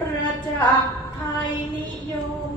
ประจักษ์ไทยนิยม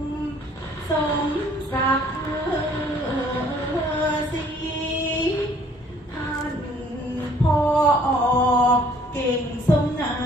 สมศักดิ์ศรีท่านพ่อออกเก่งสมงา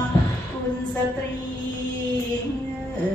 มคุณสตรีเอ่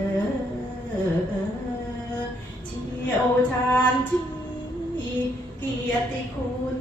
อเชี่ยวชาญที่เกียรติคุณ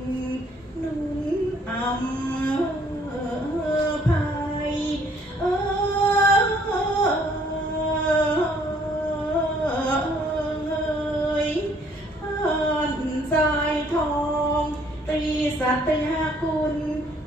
สัตยาคุณ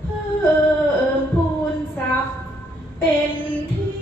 เพิ่มพูนทรัพย์ เป็นที่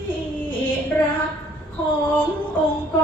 รักขององค์ก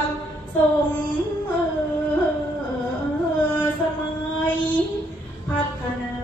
ร สมเออสมัย พัฒนา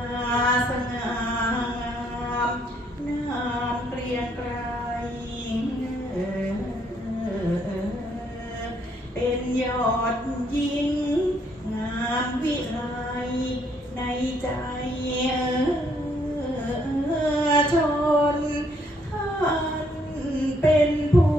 สง่างามนามเกรียงไกรเป็นยอดยิ่งงามวิไล ในใจชนท่านเป็นผู้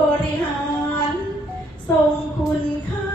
บริหาร ทรงคุณค่า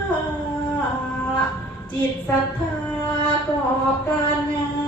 จิตศรัทธากอบการงา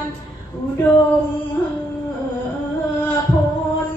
น อุดมผล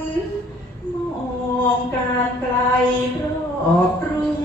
มองการไกลรอบรู้ง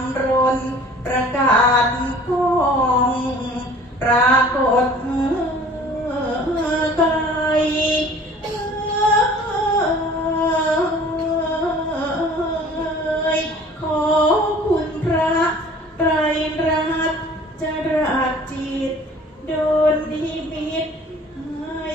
ำรนประกาศกองปรากฏกายขอคุณพระไตรรัตน์จรัสจิต โดนนิมิตให้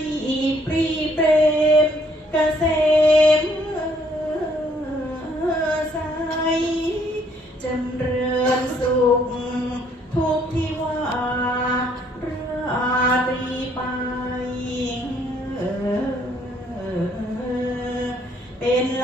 ปรีเตมเกษม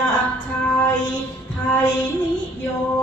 จักชัยไทยนิยม